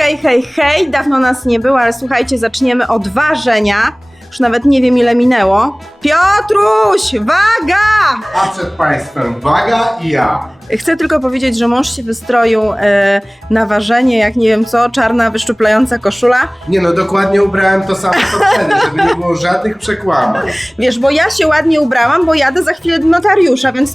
Hej, hej, hej, dawno nas nie było, ale słuchajcie, zaczniemy od ważenia. Już nawet nie wiem ile minęło. Piotruś, waga! A przed Państwem waga i ja. Chcę tylko powiedzieć, że mąż się wystroił e, na ważenie, jak nie wiem co, czarna, wyszczuplająca koszula. Nie no, dokładnie ubrałem to samo co wtedy, żeby nie było żadnych przekłamań. Wiesz, bo ja się ładnie ubrałam, bo jadę za chwilę do notariusza, więc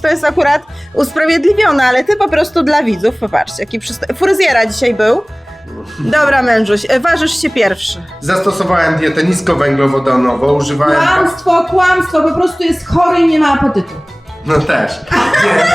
to jest akurat usprawiedliwione, ale ty po prostu dla widzów, popatrzcie, jaki przystojny. Fryzjera dzisiaj był. Dobra, mężuś, e, ważysz się pierwszy. Zastosowałem dietę niskowęglowodanową, używałem... Kłamstwo, kłamstwo, po prostu jest chory i nie ma apetytu. No też. Więc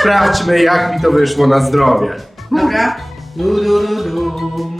sprawdźmy jak mi to wyszło na zdrowie. Dobra. Du, du, du, du.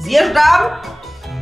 Zjeżdżam.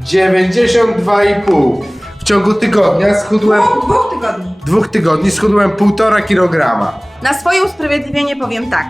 92,5. W ciągu tygodnia schudłem... Dwóch, dwóch tygodni. Dwóch tygodni schudłem 1,5 kg. Na swoje usprawiedliwienie powiem tak.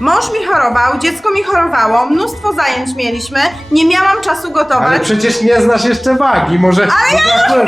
Mąż mi chorował, dziecko mi chorowało, mnóstwo zajęć mieliśmy, nie miałam czasu Ale gotować. przecież nie znasz jeszcze wagi, może... Ale ja akurat,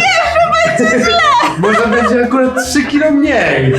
będzie źle! Może będzie akurat 3 kg mniej.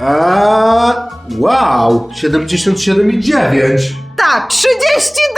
A, wow, 77,9. Tak, 30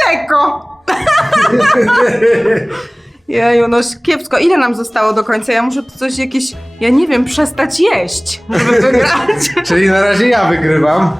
deko! Jeju, no kiepsko. Ile nam zostało do końca? Ja muszę tu coś jakieś, ja nie wiem, przestać jeść, żeby wygrać. Czyli na razie ja wygrywam.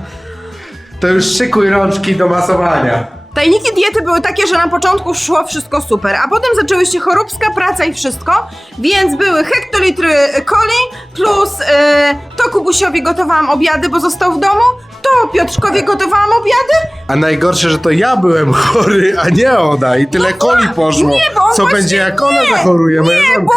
To już szykuj rączki do masowania. Tajniki diety były takie, że na początku szło wszystko super, a potem zaczęły się choróbska praca i wszystko, więc były hektolitry coli, plus e, to Kubusiowi gotowałam obiady, bo został w domu, to Piotrkowi gotowałam obiady, A najgorsze, że to ja byłem chory, a nie ona i tyle coli poszło. No nie, bo on Co właśnie- będzie jak ona zachoruje? moja Nie, bo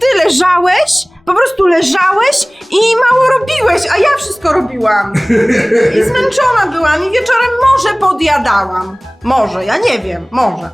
ty leżałeś, po prostu leżałeś i mało robiłeś, a ja wszystko robiłam. I zmęczona byłam i wieczorem może podjadałam. Może, ja nie wiem, może.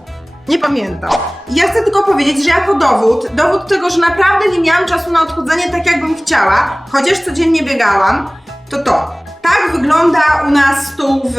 Nie pamiętam. Ja chcę tylko powiedzieć, że jako dowód, dowód tego, że naprawdę nie miałam czasu na odchudzanie tak, jakbym chciała, chociaż codziennie biegałam, to to. Tak wygląda u nas stół w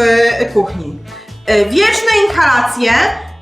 kuchni. E, Wieczne inhalacje,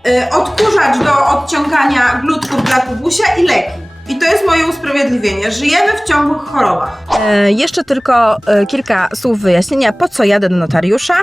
e, odkurzacz do odciągania glutków dla Kubusia i leki. I to jest moje usprawiedliwienie. Żyjemy w ciągłych chorobach. E, jeszcze tylko e, kilka słów wyjaśnienia, po co jadę do notariusza.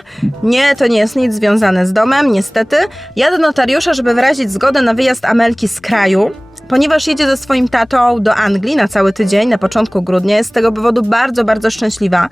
Nie, to nie jest nic związane z domem, niestety. Jadę do notariusza, żeby wyrazić zgodę na wyjazd Amelki z kraju. Ponieważ jedzie ze swoim tatą do Anglii na cały tydzień, na początku grudnia, jest z tego powodu bardzo, bardzo szczęśliwa.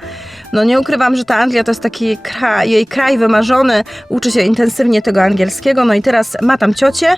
No nie ukrywam, że ta Anglia to jest taki kraj, jej kraj wymarzony, uczy się intensywnie tego angielskiego, no i teraz ma tam ciocię,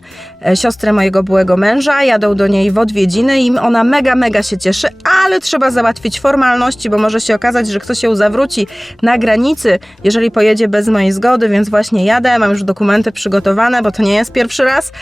e, siostrę mojego byłego męża, jadą do niej w odwiedziny i ona mega, mega się cieszy, ale trzeba załatwić formalności, bo może się okazać, że ktoś ją zawróci na granicy, jeżeli pojedzie bez mojej zgody, więc właśnie jadę, mam już dokumenty przygotowane, bo to nie jest pierwszy raz,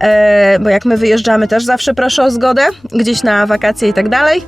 e, bo jak my wyjeżdżamy też zawsze proszę o zgodę, gdzieś na wakacje i tak dalej.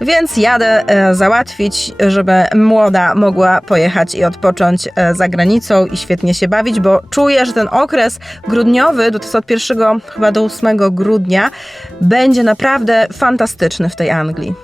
Więc jadę e, załatwić, żeby młoda mogła pojechać i odpocząć e, za granicą i świetnie się bawić, bo czuję, że ten okres grudniowy, jest od 1 chyba do 8 grudnia, będzie naprawdę fantastyczny w tej Anglii.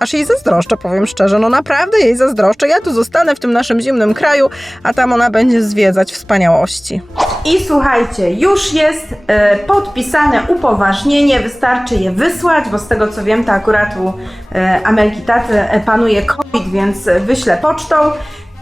Aż jej zazdroszczę, powiem szczerze, no naprawdę jej zazdroszczę. Ja tu zostanę w tym naszym zimnym kraju, a tam ona będzie zwiedzać wspaniałości. I słuchajcie, już jest e, podpisane upoważnienie, wystarczy je wysłać, bo z tego co wiem, to akurat u e, Amelki Taty e, panuje COVID, więc wyślę pocztą.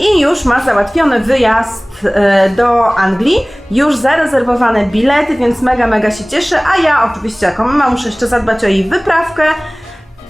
I już ma załatwiony wyjazd e, do Anglii, już zarezerwowane bilety, więc mega, mega się cieszę. A ja oczywiście jako mama muszę jeszcze zadbać o jej wyprawkę.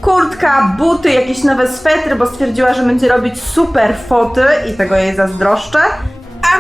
Kurtka, buty, jakieś nowe swetry, bo stwierdziła, że będzie robić super foty i tego jej zazdroszczę.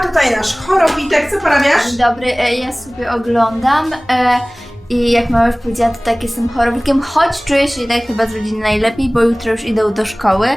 Tutaj nasz chorobitek, co porabiasz? Dzień dobry, e, ja sobie oglądam e, i jak mama już powiedziała, to tak jestem chorobikiem, choć czuję się tak chyba z rodziny najlepiej, bo jutro już idą do szkoły.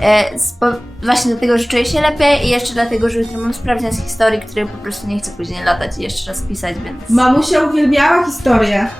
E, spo, właśnie dlatego, że czuję się lepiej i jeszcze dlatego, że jutro mam sprawdzian z historii, który po prostu nie chcę później latać i jeszcze raz pisać, więc... Mamusia uwielbiała historię.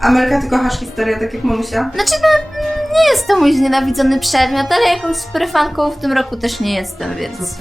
Amelka, ty kochasz historię, tak jak mamusia? Znaczy, no, nie jest to mój znienawidzony przedmiot, ale jakąś superfanką w tym roku też nie jestem, więc...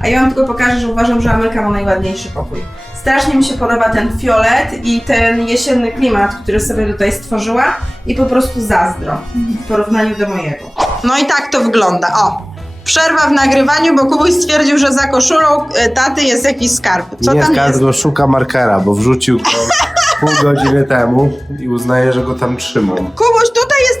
A ja wam tylko pokażę, że uważam, że Amelka ma najładniejszy pokój. Strasznie mi się podoba ten fiolet i ten jesienny klimat, który sobie tutaj stworzyła i po prostu zazdro w porównaniu do mojego. No i tak to wygląda, o. Przerwa w nagrywaniu, bo Kubuś stwierdził, że za koszulą e, taty jest jakiś skarb. Co nie tam jest? go szuka markera, bo wrzucił go pół godziny temu i uznaje, że go tam trzymam. Kubuś, tutaj jest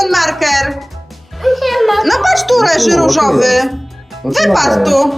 ten marker. Nie ma. No patrz, tu leży Tu, tu różowy. No to Wypadł tu.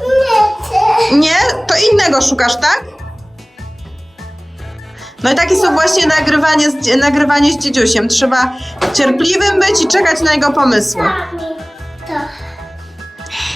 Nie chcę. Nie? To innego szukasz, tak? No i takie są właśnie nagrywanie z, dzie- nagrywanie z dzidziusiem. Trzeba cierpliwym być i czekać na jego pomysły.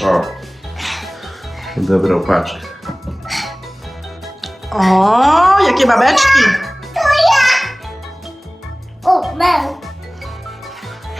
O. Dobrą paczkę. O, jakie babeczki. O, mam.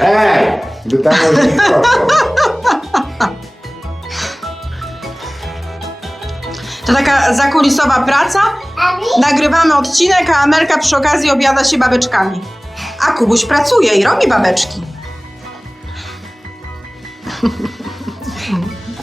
Ej! Wytarłem mikrofon. To taka zakulisowa praca. Nagrywamy odcinek, a Amelka przy okazji obiada się babeczkami. A Kubuś pracuje i robi babeczki.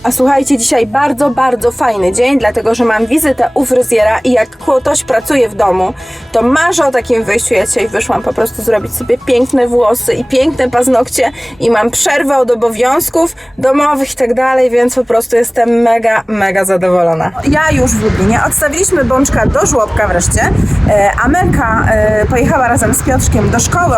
A słuchajcie, dzisiaj bardzo, bardzo fajny dzień, dlatego że mam wizytę u fryzjera i jak ktoś pracuje w domu, to marzę o takim wyjściu. Ja dzisiaj wyszłam po prostu zrobić sobie piękne włosy i piękne paznokcie i mam przerwę od obowiązków domowych i tak dalej, więc po prostu jestem mega, mega zadowolona. Ja już w Lublinie odstawiliśmy Bączka do żłobka wreszcie. E, Amelka e, pojechała razem z Piotrkiem do szkoły,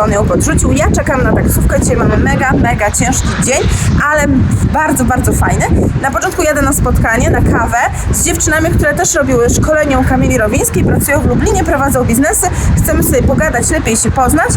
on ją podrzucił. Ja czekam na taksówkę. Dzisiaj mamy mega, mega ciężki dzień, ale bardzo, bardzo fajny. Na początku jadę na spotkanie, na kawę z dziewczynami, które też robiły szkolenie u Kamili Rowińskiej, pracują w Lublinie, prowadzą biznesy. Chcemy sobie pogadać, lepiej się poznać,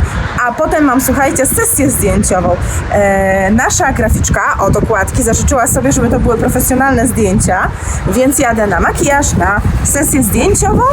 a potem mam, słuchajcie, sesję zdjęciową. E, nasza graficzka od okładki zażyczyła sobie, żeby to były profesjonalne zdjęcia, więc jadę na makijaż, na sesję zdjęciową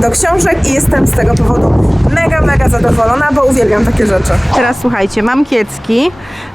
do książek i jestem z tego powodu mega, mega zadowolona, bo uwielbiam takie rzeczy. Teraz słuchajcie, mam kiecki,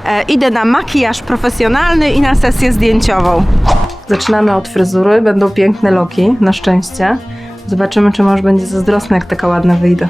e, idę na makijaż profesjonalny i na sesję zdjęciową. Zaczynamy od fryzury, będą piękne loki, na szczęście. Zobaczymy, czy mąż będzie zazdrosny, jak taka ładna wyjdę.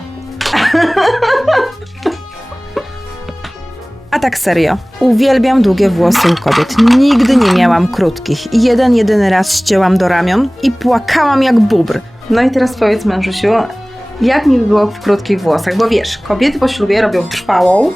A tak serio, uwielbiam długie włosy u kobiet. Nigdy nie miałam krótkich. Jeden, jedyny raz ścięłam do ramion i płakałam jak bubr. No i teraz powiedz mężusiu, jak mi by było w krótkich włosach? Bo wiesz, kobiety po ślubie robią trwałą,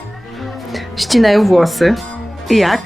ścinają włosy. Jak?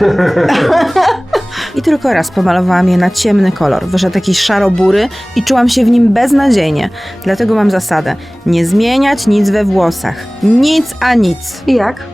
I tylko raz pomalowałam je na ciemny kolor. Wyszedł jakiś szarobury i czułam się w nim beznadziejnie. Dlatego mam zasadę: nie zmieniać nic we włosach. Nic a nic. I jak?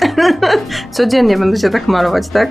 Codziennie będę się tak malować, tak?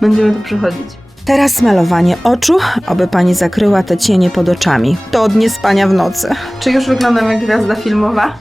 Będziemy tu przychodzić. Teraz malowanie oczu, aby pani zakryła te cienie pod oczami. To od niespania w nocy. Czy już wyglądam jak gwiazda filmowa?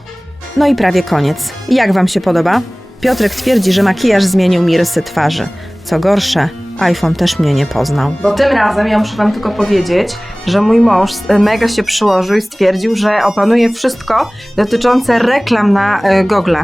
No i prawie koniec. Jak wam się podoba? Piotrek twierdzi, że makijaż zmienił mi rysy twarzy. Co gorsze, iPhone też mnie nie poznał. Bo tym razem ja muszę wam tylko powiedzieć, że mój mąż e, mega się przyłożył i stwierdził, że opanuje wszystko dotyczące reklam na y, Google.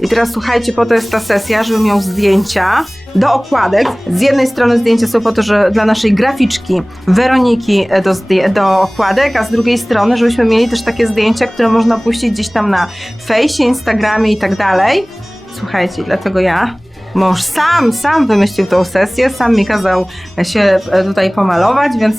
I teraz słuchajcie, po to jest ta sesja, żebym miał zdjęcia do okładek. Z jednej strony zdjęcia są po to, że dla naszej graficzki Weroniki e, do, do okładek, a z drugiej strony, żebyśmy mieli też takie zdjęcia, które można puścić gdzieś tam na fejsie, Instagramie i tak dalej. Słuchajcie, dlatego ja, mąż sam, sam wymyślił tą sesję, sam mi kazał się e, tutaj pomalować, więc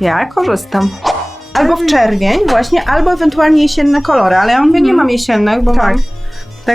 ja korzystam. Albo w czerwień właśnie, albo ewentualnie jesienne kolory, ale ja mówię, nie mam jesiennych, bo Tak. mam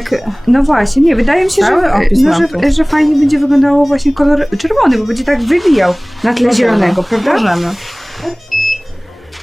tak No właśnie, nie, wydaje mi się, Cały że, opis no, mam że, tu. że fajnie będzie wyglądało właśnie kolor czerwony, bo będzie tak wywijał na tle zielonego, prawda? możemy.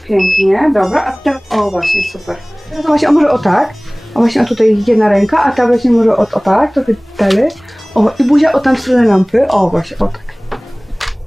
Pięknie, dobra, a teraz, o właśnie, super. Teraz właśnie, a może o tak, a właśnie o tutaj jedna ręka, a ta właśnie może o, o tak, trochę dalej. O, i buzia o tam stronę lampy, o właśnie, o tak.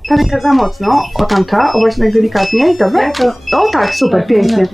Ta ręka za mocno, o tamta, o właśnie tak delikatnie, dobra? O tak, super, pięknie.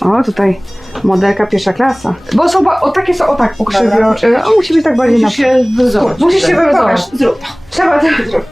O, tutaj modelka pierwsza klasa. Bo są, ba- o takie są, o tak, pokrzywione, o, musi być tak bardziej na... Musisz się wyzować. Musisz się. Zrób. Trzeba teraz zrobić.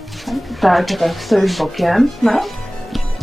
Tak, czekaj, stoisz bokiem. No.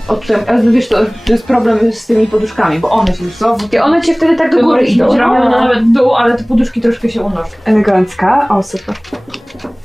Od tym, ale wiesz, to, to jest problem z tymi poduszkami, bo one się już są. I one cię wtedy tak do góry idą. Ramiona nawet w dół, ale te poduszki troszkę się unoszą. Elegancka. O, super.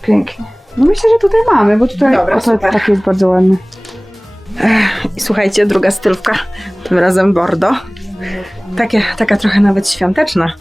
Pięknie. No myślę, że tutaj mamy, bo tutaj Dobra, o, to super. jest bardzo ładne. I słuchajcie, druga stylówka, tym razem bordo. Takie, taka trochę nawet świąteczna.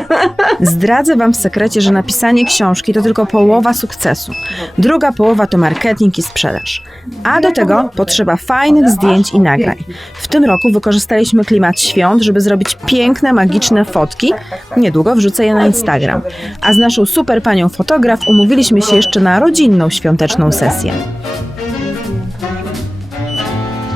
Zdradzę Wam w sekrecie, że napisanie książki to tylko połowa sukcesu. Druga połowa to marketing i sprzedaż. A do tego potrzeba fajnych zdjęć i nagrań. W tym roku wykorzystaliśmy klimat świąt, żeby zrobić piękne, magiczne fotki. Niedługo wrzucę je na Instagram. A z naszą super panią fotograf umówiliśmy się jeszcze na rodzinną świąteczną sesję.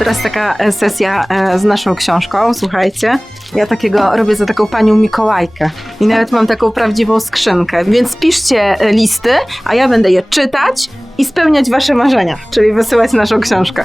Teraz taka e, sesja e, z naszą książką, słuchajcie. Ja takiego robię za taką panią Mikołajkę. I nawet mam taką prawdziwą skrzynkę. Więc piszcie e, listy, a ja będę je czytać i spełniać wasze marzenia, czyli wysyłać naszą książkę.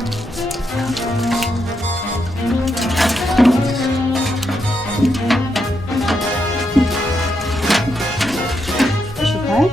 Szukaj.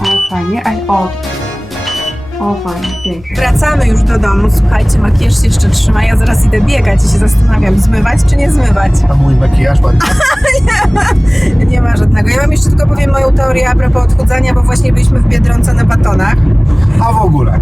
O, fajnie. O. O, fajnie, pięknie. Wracamy już do domu. Słuchajcie, makijaż się jeszcze trzyma. Ja zaraz idę biegać i się zastanawiam, zmywać czy nie zmywać. A mój makijaż ładny. Nie ma żadnego. Ja wam jeszcze tylko powiem moją teorię a propos odchudzania, bo właśnie byliśmy w Biedronce na batonach. A w ogóle,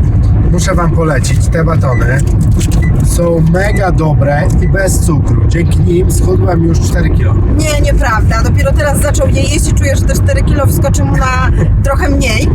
muszę wam polecić, te batony są mega dobre i bez cukru. Dzięki nim schudłem już 4 kg. Nie, nieprawda. Dopiero teraz zaczął je jeść i czuję, że te 4 kilo wskoczy mu na trochę mniej,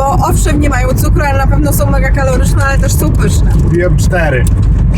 bo owszem nie mają cukru, ale na pewno są mega kaloryczne, ale też są pyszne. Piłem 4.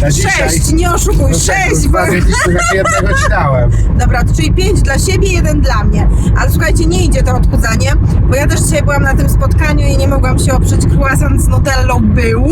Na dzisiaj. Sześć, nie oszukuj, No sześć, tak, bo... Zjedliśmy na jednego ci dałem. Dobra, to czyli pięć dla siebie, jeden dla mnie. Ale słuchajcie, nie idzie to odchudzanie, bo ja też dzisiaj byłam na tym spotkaniu i nie mogłam się oprzeć. Croissant z nutellą był.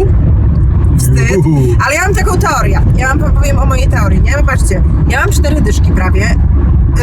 Wstyd. Uhu. Ale ja mam taką teorię. Ja wam powiem o mojej teorii, nie? Popatrzcie, ja mam cztery dyszki prawie.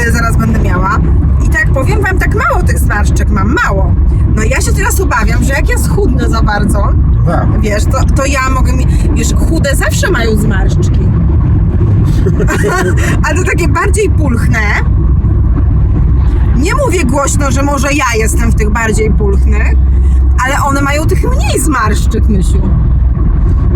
y, Zaraz będę miała. I tak powiem wam, tak mało tych zmarszczek mam, mało. No ja się teraz obawiam, że jak ja schudnę za bardzo, Tak. wiesz, to, to ja mogę mi... Wiesz, chude zawsze mają zmarszczki. A to takie bardziej pulchne. Nie mówię głośno, że może ja jestem w tych bardziej pulchnych, ale one mają tych mniej zmarszczyk, Mysiu.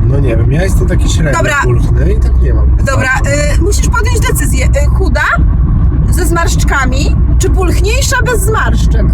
No nie wiem, ja jestem taki średnio Dobra. pulchny i tak nie mam. Dobra, y, musisz podjąć decyzję. Y, chuda ze zmarszczkami, czy pulchniejsza bez zmarszczek?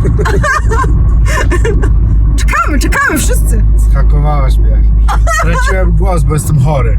czekamy, czekamy wszyscy. Zhakowałaś mnie. Straciłem głos, bo jestem chory.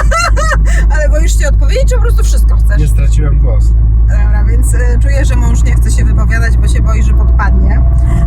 Ale boisz się odpowiedzieć, czy po prostu wszystko chcesz? Nie straciłem głos. Dobra, więc y, czuję, że mąż nie chce się wypowiadać, bo się boi, że podpadnie.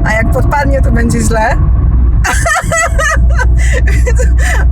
A jak podpadnie, to będzie źle.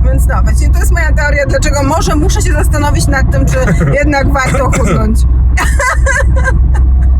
więc no, właśnie to jest moja teoria, dlaczego może muszę się zastanowić nad tym, czy jednak warto chudnąć.